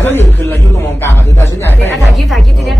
เครื่องอยู่คือเราอยู่ตรงวงกลางอะคือแต่ชุดใหญ่เดี๋ยวถ่ายคลิปถ่ายคลิปทีนี้ถ่ายคลิปเลย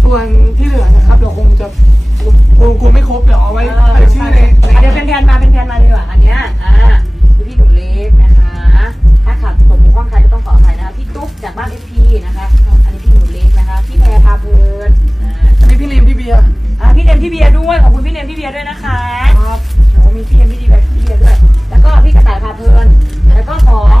จากบ้านเอฟพีนะคะ อันนี้พี่หนูเล็กนะคะพี่แพรพาเพลินอ่าอันนี้พี่ลิมพี่เบียร์อ่าพี่เนมพี่เบียร์ด้วยขอบคุณพี่เนมพี่เบียร์ด้วยนะคะครับโอ้มีพี่เนมพี่ดีแบบพี่เบียร์ด้วย แล้วก็พี่กระต่ายพาเพลิน แล้วก็ของ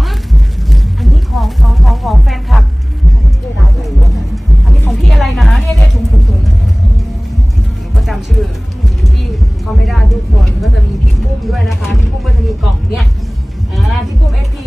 อันนี้ของของของของแฟนคลับอันนี้ของพี่อะไรนะเนี่ยเนี่ยถุงถุงถุงหนูก็จำชื่อพี่เขาไม่ได้ทุกคนก็จะมีพี่ปุ้มด้วยนะคะพี่ปุ้มก็จะมีกล่องเนี่ยอ่าพี่ปุ้มเอฟพี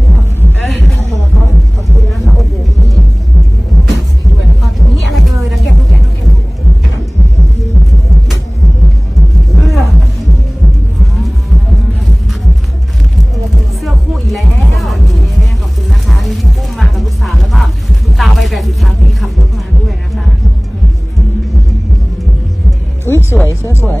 อุ้ยสวยเสื้อสวย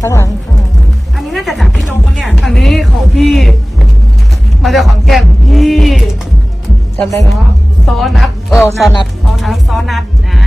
ข้างหลังข้างหลังอันนี้น่าจะจากพี่นกปะเนี่ยอันนี้ของพี่มาจากขอนแก่นพี่จำได้ไหมซอนัทโอ้ซอนัทซอนัทซอนัทอ่า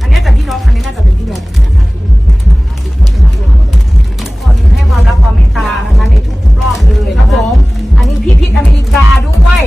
อันนี้จากพี่นกอันนี้น่าจะเป็นพี่นกนะคะทุกคนให้ความรักความเมตตานะคะในทุกๆรอบเลยครันะบผคะมอันนี้พี่พิษอเมริกาด้วย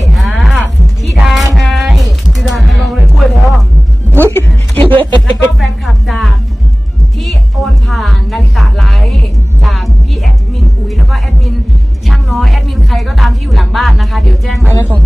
บ้านนะคะ เดี๋ยวแจ้งมาอันนั้นของ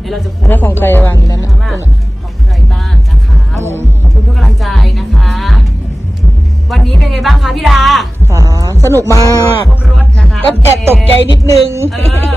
เดี๋ยวเราจะอันนั้นของใครวางอยู่นั่นน่ะว่าของใครบ้างนะคะอืมขอบคุณทุกกำลังใจนะคะ วันนี้เป็นไงบ้างคะพี่ดาค่ะสนุกมากครบรถนะคะก็แอบตกใจนิดนึงเออ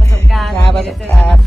ประสบการณ์ค่ะประสบการณ์